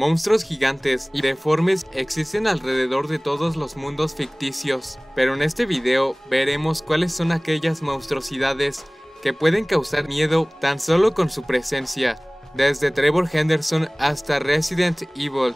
Monstruos gigantes y deformes existen alrededor de todos los mundos ficticios, pero en este video veremos cuáles son aquellas monstruosidades que pueden causar miedo tan solo con su presencia, desde Trevor Henderson hasta Resident Evil.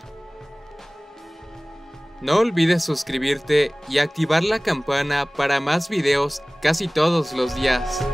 No olvides suscribirte y activar la campana para más videos casi todos los días.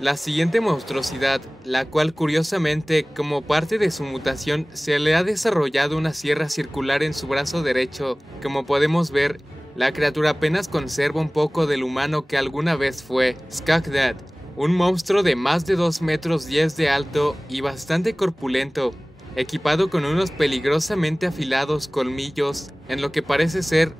La siguiente monstruosidad, la cual curiosamente como parte de su mutación se le ha desarrollado una sierra circular en su brazo derecho, como podemos ver, la criatura apenas conserva un poco del humano que alguna vez fue, Skagdad, un monstruo de más de 2 metros 10 de alto y bastante corpulento, equipado con unos peligrosamente afilados colmillos en lo que parece ser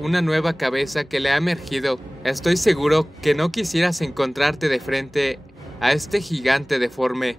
una nueva cabeza que le ha emergido. Estoy seguro que no quisieras encontrarte de frente a este gigante deforme.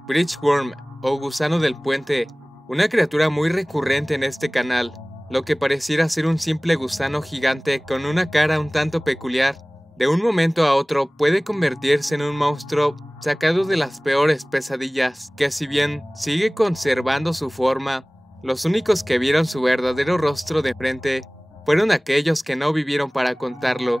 Bridgeworm o gusano del puente, una criatura muy recurrente en este canal, lo que pareciera ser un simple gusano gigante con una cara un tanto peculiar, de un momento a otro puede convertirse en un monstruo sacado de las peores pesadillas, que si bien sigue conservando su forma, los únicos que vieron su verdadero rostro de frente fueron aquellos que no vivieron para contarlo.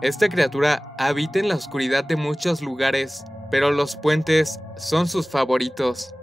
Esta criatura habita en la oscuridad de muchos lugares, pero los puentes son sus favoritos.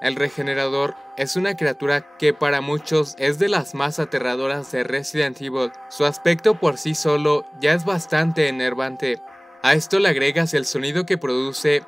El regenerador es una criatura que para muchos es de las más aterradoras de Resident Evil. Su aspecto por sí solo ya es bastante enervante. A esto le agregas el sonido que produce,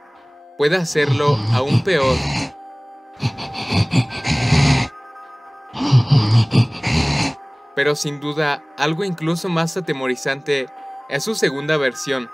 puede hacerlo aún peor. Pero sin duda, algo incluso más atemorizante es su segunda versión.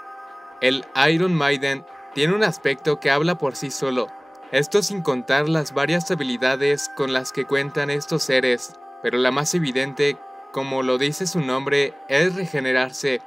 El Iron Maiden tiene un aspecto que habla por sí solo, esto sin contar las varias habilidades con las que cuentan estos seres, pero la más evidente, como lo dice su nombre, es regenerarse.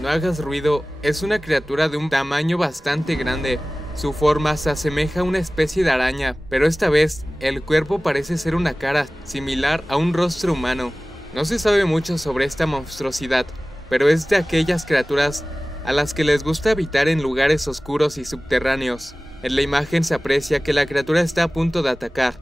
No hagas ruido, es una criatura de un tamaño bastante grande, su forma se asemeja a una especie de araña, pero esta vez el cuerpo parece ser una cara similar a un rostro humano. No se sabe mucho sobre esta monstruosidad, pero es de aquellas criaturas a las que les gusta habitar en lugares oscuros y subterráneos. En la imagen se aprecia que la criatura está a punto de atacar.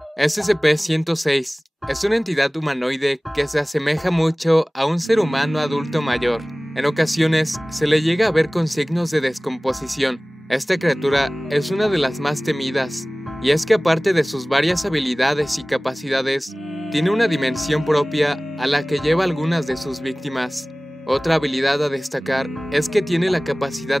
SCP-106 es una entidad humanoide que se asemeja mucho a un ser humano adulto mayor. En ocasiones se le llega a ver con signos de descomposición. Esta criatura es una de las más temidas, y es que aparte de sus varias habilidades y capacidades, tiene una dimensión propia a la que lleva algunas de sus víctimas. Otra habilidad a destacar es que tiene la capacidad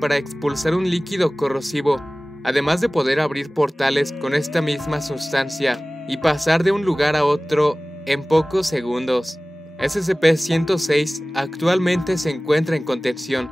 para expulsar un líquido corrosivo, además de poder abrir portales con esta misma sustancia y pasar de un lugar a otro en pocos segundos. SCP-106 actualmente se encuentra en contención.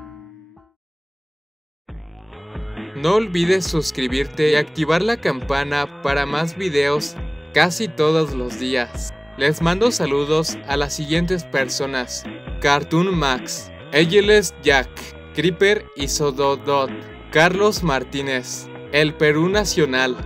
No olvides suscribirte y activar la campana para más videos casi todos los días. Les mando saludos a las siguientes personas. Cartoon Max, Egeles Jack, Creeper y Sododot, Carlos Martínez, El Perú Nacional,